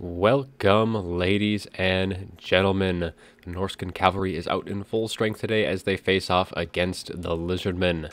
Welcome, ladies and gentlemen. The Norscan cavalry is out in full strength today as they face off against the Lizardmen.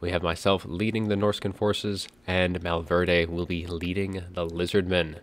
We have myself leading the Norscan forces, and Malverde will be leading the Lizardmen.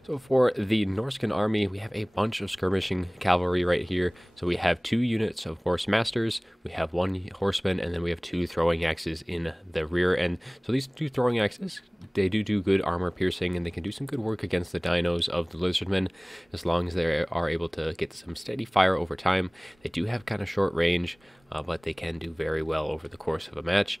So for the Norscan army, we have a bunch of skirmishing cavalry right here. So we have two units of horse masters, we have one horseman, and then we have two throwing axes in the rear. And so these two throwing axes, they do do good armor piercing, and they can do some good work against the dinos of the lizardmen, as long as they are able to get some steady fire over time. They do have kind of short range, uh, but they can do very well over the course of a match.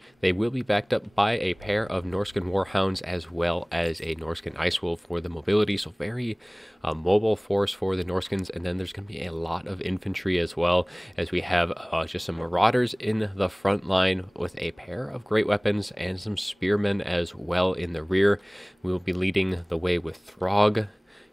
They will be backed up by a pair of Norscan Warhounds as well as a Norscan Ice Wolf for the mobility, so very uh, mobile force for the Norscans, and then there's going to be a lot of infantry as well, as we have uh, just some Marauders in the front line with a pair of great weapons and some Spearmen as well in the rear. We will be leading the way with Throg,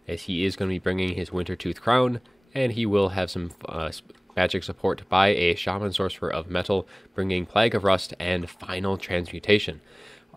as he is going to be bringing his Winter Tooth Crown, and he will have some uh, magic support by a Shaman Sorcerer of Metal, bringing Plague of Rust and Final Transmutation.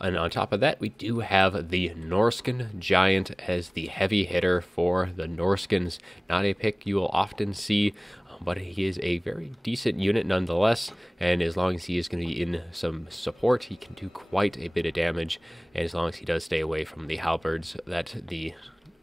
And on top of that, we do have the Norscan Giant as the heavy hitter for the Norscans. Not a pick you will often see, but he is a very decent unit nonetheless. And as long as he is going to be in some support, he can do quite a bit of damage. And as long as he does stay away from the halberds that the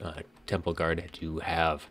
uh, Temple Guard do have.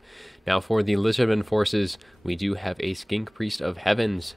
Now for the Lizardman forces, we do have a Skink Priest of Heavens,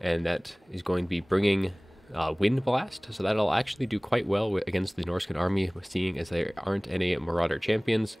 and that is going to be bringing uh, Wind Blast, so that'll actually do quite well against the Norscan army, seeing as there aren't any Marauder champions,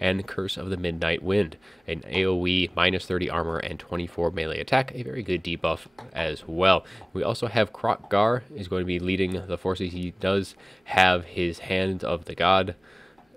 and Curse of the Midnight Wind, an AoE minus 30 armor and 24 melee attack, a very good debuff as well. We also have Kroq-Gar is going to be leading the forces. He does have his Hand of the God,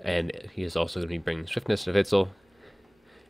and he is also going to be bringing Swiftness to Vitzel,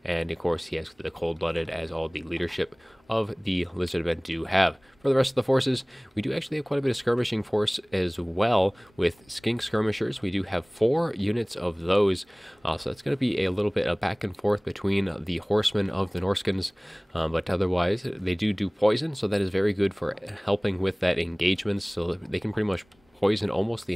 and of course, he has the cold blooded, as all the leadership of the Lizardmen do have. For the rest of the forces, we do actually have quite a bit of skirmishing force as well with skink skirmishers. We do have four units of those, uh, so it's going to be a little bit of back and forth between the horsemen of the Norscans, um, but otherwise, they do do poison, so that is very good for helping with that engagement, so they can pretty much poison almost the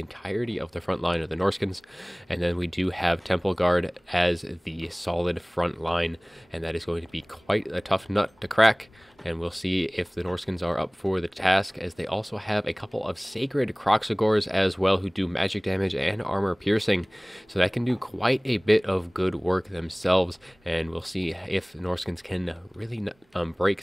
entirety of the front line of the Norscans. And then we do have Temple Guard as the solid front line, and that is going to be quite a tough nut to crack and we'll see if the Norscans are up for the task, as they also have a couple of Sacred Kroxigors as well, who do magic damage and armor piercing, so that can do quite a bit of good work themselves, and we'll see if the Norscans can really um, break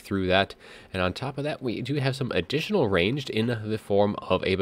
through that. And on top of that, we do have some additional ranged in the form of a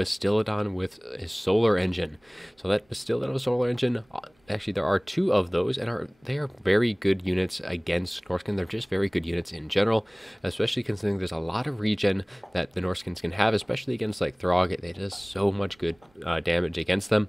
With a solar engine. So that Bastiladon solar engine, uh, actually there are two of those, and are they are very good units against Norscan. They're just very good units in general, especially considering there's a lot of regen that the Norscans can have, especially against like Throg. It does so much good uh, damage against them.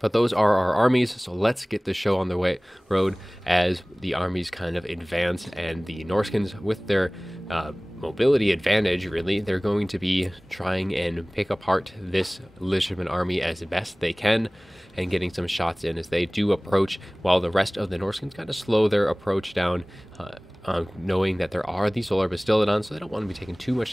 But those are our armies, so let's get the show on the way road as the armies kind of advance and the Norscans with their uh, mobility advantage, really, they're going to be trying and pick apart this Lizardman army as best they can and getting some shots in as they do approach while the rest of the Norscans kind of slow their approach down uh, um, knowing that there are these Solar Bastiladons, so they don't want to be taking too much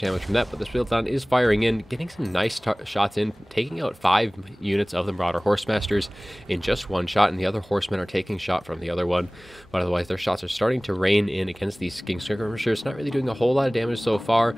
damage from that, but the Bastiladon is firing in, getting some nice shots in, taking out five units of the Marauder Horsemasters in just one shot, and the other horsemen are taking shot from the other one, but otherwise their shots are starting to rain in against these Skink Skirmishers, not really doing a whole lot of damage so far,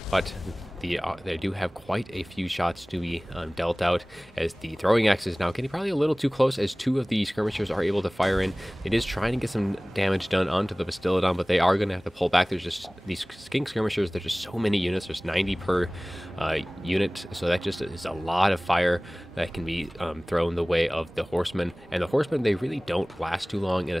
but the, uh, they do have quite a few shots to be um, dealt out as the throwing axe is now getting probably a little too close as two of the skirmishers are able to fire in. It is trying to get some damage done onto the Bastiladon, but they are going to have to pull back. There's just these skink skirmishers, there's just so many units. There's 90 per uh, unit, so that just is a lot of fire that can be um, thrown the way of the horsemen. And the horsemen, they really don't last too long in a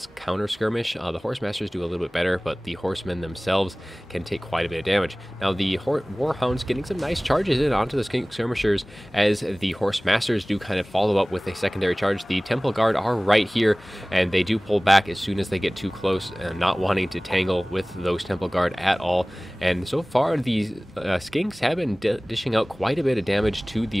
counter skirmish. Uh, the horsemasters do a little bit better, but the horsemen themselves can take quite a bit of damage. Now the warhounds getting some nice charges in onto the skirmishers as the horsemasters do kind of follow up with a secondary charge. The temple guard are right here and they do pull back as soon as they get too close and not wanting to tangle with those temple guard at all. And so far these uh, skinks have been dishing out quite a bit of damage to the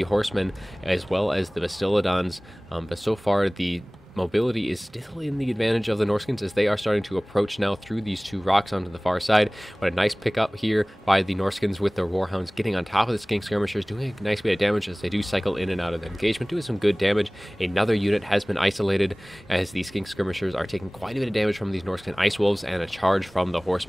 horsemen as well as the Bastiladons. Um, but so far the mobility is still in the advantage of the Norscans as they are starting to approach now through these two rocks onto the far side. What a nice pickup here by the Norscans with their Warhounds getting on top of the Skink Skirmishers, doing a nice bit of damage as they do cycle in and out of the engagement, doing some good damage. Another unit has been isolated as the Skink Skirmishers are taking quite a bit of damage from these Norscan Ice Wolves and a charge from the Horse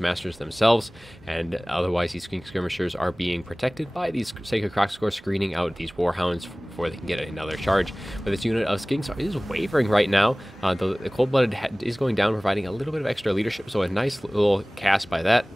Masters themselves. And otherwise, these Skink Skirmishers are being protected by these Sacred Kroxigor screening out these Warhounds before they can get another charge. But this unit of Skinks is wavering right now. Uh, the, the Cold-Blooded is going down, providing a little bit of extra leadership, so a nice little cast by that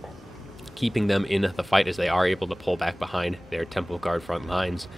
keeping them in the fight as they are able to pull back behind their Temple Guard front lines.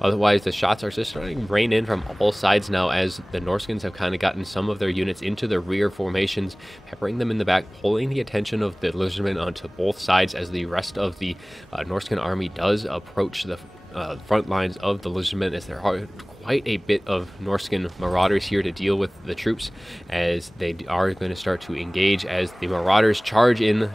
Otherwise, the shots are just starting to rain in from all sides now as the Norscans have kind of gotten some of their units into the rear formations, peppering them in the back, pulling the attention of the Lizardmen onto both sides as the rest of the uh, Norscan army does approach the uh, front lines of the Lizardmen as there are quite a bit of Norscan Marauders here to deal with the troops as they are going to start to engage as the Marauders charge in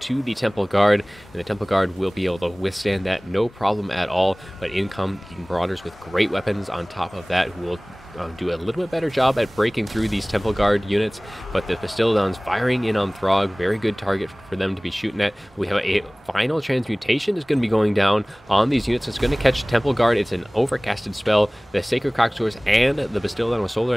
to the Temple Guard and the Temple Guard will be able to withstand that no problem at all but in come the Marauders with great weapons on top of that who will um, do a little bit better job at breaking through these Temple Guard units, but the Bastiladons firing in on Throg, very good target for them to be shooting at. We have a final transmutation is going to be going down on these units. It's going to catch Temple Guard. It's an overcasted spell. The Sacred Kroxigors and the Bastiladon with Solar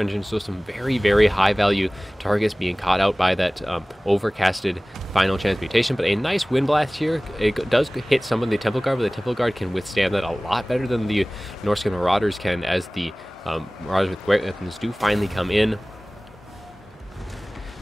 Engine, so some very, very high value targets being caught out by that um, overcasted final transmutation. But a nice wind blast here. It does hit some of the Temple Guard, but the Temple Guard can withstand that a lot better than the Norskin Marauders can as the um, Marauders with great weapons do finally come in.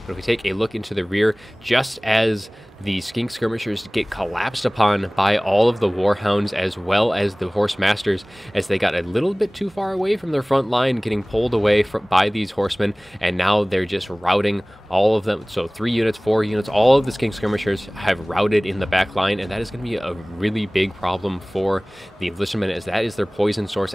But if we take a look into the rear, just as the skink skirmishers get collapsed upon by all of the warhounds as well as the horse masters as they got a little bit too far away from their front line getting pulled away from, by these horsemen and now they're just routing all of them. So three units four units all of the skink skirmishers have routed in the back line and that is going to be a really big problem for the lizardmen as that is their poison source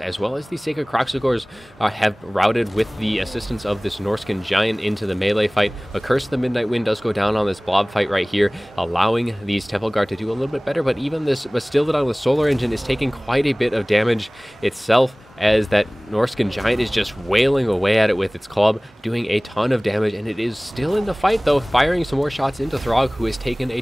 as well as the sacred kroxigors uh, have routed with the assistance of this norscan giant into the melee fight. But curse of the midnight wind does go down on this blob fight right here allowing these Temple Guard to do a little bit better, but even this Bastiladon with the Solar Engine is taking quite a bit of damage itself as that Norscan Giant is just wailing away at it with its club, doing a ton of damage, and it is still in the fight though, firing some more shots into Throg, who has taken a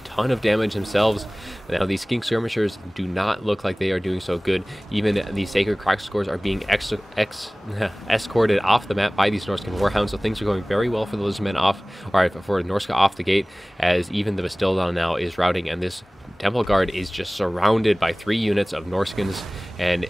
ton of damage themselves. Now these Skink Skirmishers do not look like they are doing so good. Even the Sacred Kroxigors are being ex ex escorted off the map by these Norscan Warhounds, so things are going very well for the Lizardmen off, or for Norsca off the gate, as even the Now is routing, and this Temple Guard is just surrounded by three units of Norscans, and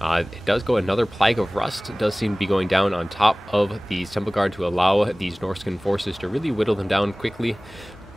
uh, it does go another Plague of Rust. Does seem to be going down on top of these Temple Guard to allow these Norscan forces to really whittle them down quickly.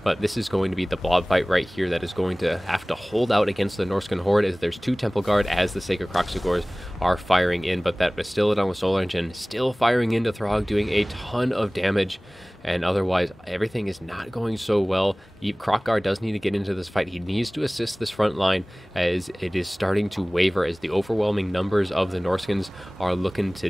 But this is going to be the blob fight right here that is going to have to hold out against the Norscan Horde as there's two Temple Guard as the Sacred Kroxigors are firing in. But that Bastiladon with Solar Engine still firing into Throg, doing a ton of damage and otherwise everything is not going so well. Kroq-Gar does need to get into this fight. He needs to assist this front line as it is starting to waver as the overwhelming numbers of the Norscans are looking to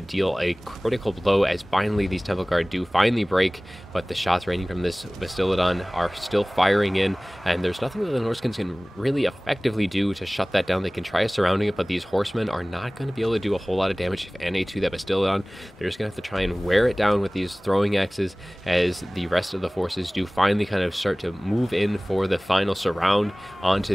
deal a critical blow as finally these Temple Guard do finally break, but the shots raining from this Bastiladon are still firing in, and there's nothing that the Norscans can really effectively do to shut that down. They can try surrounding it, but these horsemen are not going to be able to do a whole lot of damage if NA to that Bastiladon. They're just going to have to try and wear it down with these throwing axes as the rest of the forces do finally kind of start to move in for the final surround onto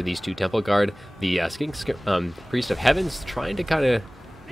these two Temple Guard. The uh, Skink um, Priest of Heaven's trying to kind of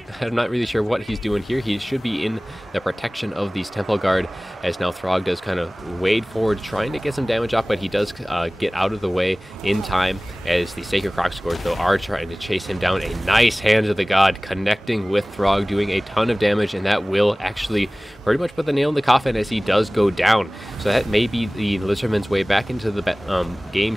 I'm not really sure what he's doing here. He should be in the protection of these Temple Guard, as now Throg does kind of wade forward, trying to get some damage off, but he does uh, get out of the way in time, as the Sacred Kroxigors, though, are trying to chase him down. A nice Hands of the God connecting with Throg, doing a ton of damage, and that will actually pretty much put the nail in the coffin as he does go down. So that may be the Lizardman's way back into the um, game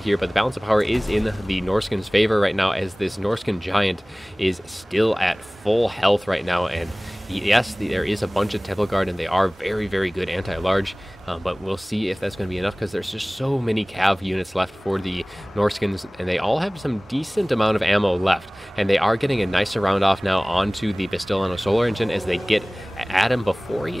here, but the balance of power is in the Norscan's favor right now, as this Norscan Giant is still at full health right now, and yes, there is a bunch of Temple Guard, and they are very, very good anti-large, uh, but we'll see if that's going to be enough, because there's just so many Cav units left for the Norscans, and they all have some decent amount of ammo left, and they are getting a nice round off now onto the Bastiladon Solar Engine as they get at him before he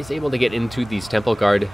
is able to get into these Temple Guard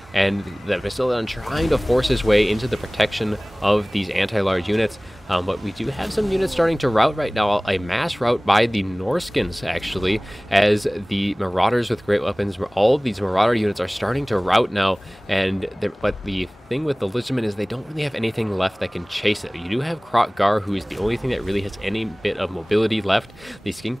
and the Bastiladon trying to force his way into the protection of these anti-large units. Um, but we do have some units starting to rout right now. A mass rout by the Norscans, actually, as the Marauders with great weapons, all of these Marauder units are starting to rout now. And But the thing with the Lizardmen is they don't really have anything left that can chase it. You do have Kroq-Gar, who is the only thing that really has any bit of mobility left. The Skink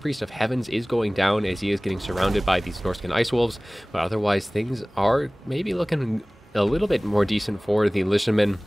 Priest of Heavens is going down as he is getting surrounded by these Norscan Ice Wolves. But otherwise, things are maybe looking a little bit more decent for the Lizardmen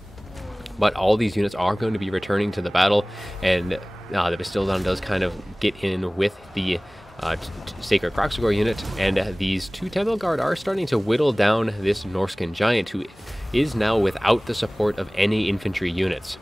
but all these units are going to be returning to the battle, and uh, the Bastiladon does kind of get in with the uh, Sacred Kroxigor unit, and uh, these two Temple Guard are starting to whittle down this Norscan Giant, who is now without the support of any infantry units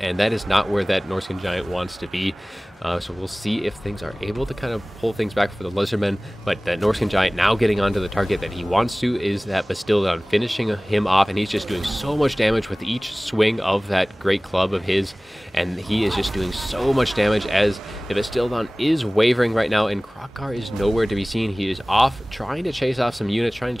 and that is not where that Norscan Giant wants to be. Uh, so we'll see if things are able to kind of pull things back for the Lizardmen, but that Norscan Giant now getting onto the target that he wants to is that Bastiladon finishing him off, and he's just doing so much damage with each swing of that great club of his, and he is just doing so much damage as the Bastiladon is wavering right now, and Kroq-Gar is nowhere to be seen. He is off trying to chase off some units, trying to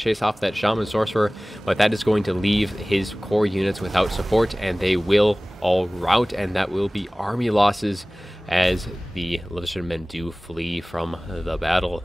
chase off that Shaman Sorcerer, but that is going to leave his core units without support, and they will all rout, and that will be army losses as the Lizardmen do flee from the battle.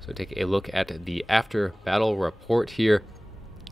So take a look at the after battle report here.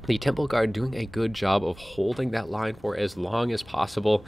The Temple Guard doing a good job of holding that line for as long as possible.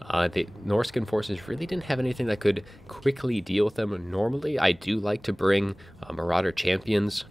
Uh, the Norscan forces really didn't have anything that could quickly deal with them. Normally, I do like to bring uh, Marauder champions.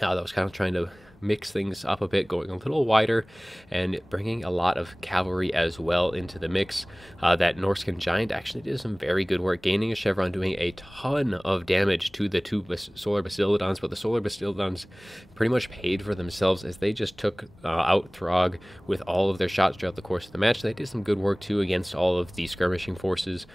Uh, that was kind of trying to mix things up a bit, going a little wider and bringing a lot of cavalry as well into the mix. Uh, that Norscan Giant actually did some very good work, gaining a chevron, doing a ton of damage to the two Bas Solar Bastiladons, but the Solar Bastiladons pretty much paid for themselves as they just took uh, out Throg with all of their shots throughout the course of the match. They did some good work too against all of the skirmishing forces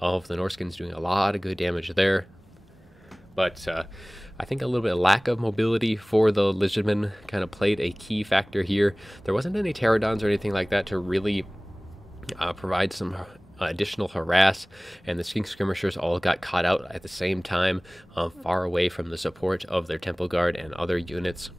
of the Norscans, doing a lot of good damage there. But uh, I think a little bit of lack of mobility for the Lizardmen kind of played a key factor here. There wasn't any Terradons or anything like that to really uh, provide some uh, additional harass, and the Skink Skirmishers all got caught out at the same time, uh, far away from the support of their Temple Guard and other units.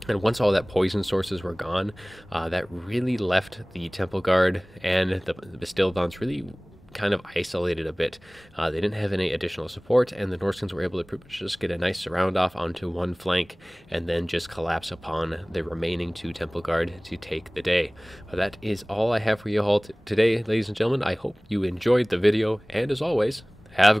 And once all that poison sources were gone, uh, that really left the Temple Guard and the, Bastiladons really kind of isolated a bit. Uh, they didn't have any additional support, and the Norscans were able to just get a nice surround off onto one flank and then just collapse upon the remaining two Temple Guard to take the day. But that is all I have for you all today, ladies and gentlemen. I hope you enjoyed the video, and as always, have a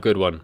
good one.